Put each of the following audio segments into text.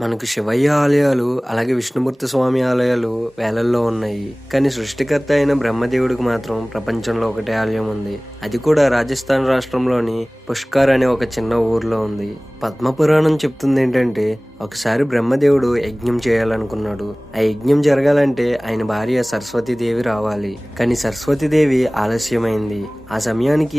మనకు శివయ్య ఆలయాలు అలాగే విష్ణుమూర్తి స్వామి ఆలయాలు వేలల్లో ఉన్నాయి. కానీ సృష్టికర్త అయిన బ్రహ్మదేవుడికి మాత్రం ప్రపంచంలో ఒకటే ఆలయం ఉంది. అది కూడా రాజస్థాన్ రాష్ట్రంలోని పుష్కర్ అనే ఒక చిన్న ఊర్లో ఉంది. పద్మపురాణం చెప్తుంది ఏంటంటే ఒకసారి బ్రహ్మదేవుడు యజ్ఞం చేయాలనుకున్నాడు. ఆ యజ్ఞం జరగాలంటే ఆయన భార్య సరస్వతీదేవి రావాలి. కానీ సరస్వతీదేవి ఆలస్యమైంది. ఆ సమయానికి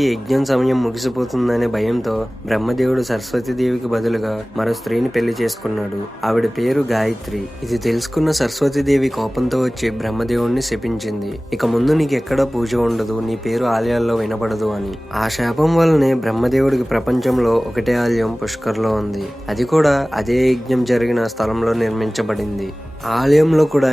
యజ్ఞం సమయం ముగిసిపోతుందనే భయంతో బ్రహ్మదేవుడు సరస్వతీదేవికి బదులుగా మరో స్త్రీని పెళ్ళి చేసుకున్నాడు. ఆవిడ పేరు గాయత్రి. ఇది తెలుసుకున్న సరస్వతీదేవి కోపంతో వచ్చి బ్రహ్మదేవుడిని శపించింది. ఇక ముందు నీకు ఎక్కడా పూజ ఉండదు నీ పేరు ఆలయాల్లో వినపడదు అని. ఆ శాపం వల్లనే బ్రహ్మదేవుడికి ప్రపంచంలో ఒకటే ఆలయం పుష్కర్లో ఉంది. అది కూడా అదే యజ్ఞం జరిగిన స్థలంలో నిర్మించబడింది. ఆలయంలో కూడా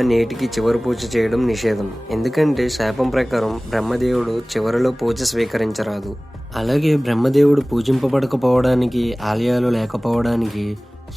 నేటికి చివరి పూజ చేయడం నిషేధం. ఎందుకంటే శాపం ప్రకారం బ్రహ్మదేవుడు చివరిలో పూజ స్వీకరించరాదు. అలాగే బ్రహ్మదేవుడు పూజింపబడకపోవడానికి ఆలయాలు లేకపోవడానికి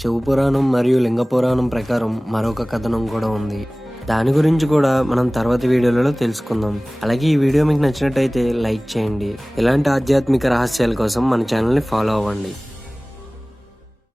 శివపురాణం మరియు లింగ పురాణం ప్రకారం మరొక కథనం కూడా ఉంది. దాని గురించి కూడా మనం తర్వాత వీడియోలలో తెలుసుకుందాం. అలాగే ఈ వీడియో మీకు నచ్చినట్టయితే లైక్ చేయండి. ఇలాంటి ఆధ్యాత్మిక రహస్యాల కోసం మన ఛానల్ని ఫాలో అవ్వండి.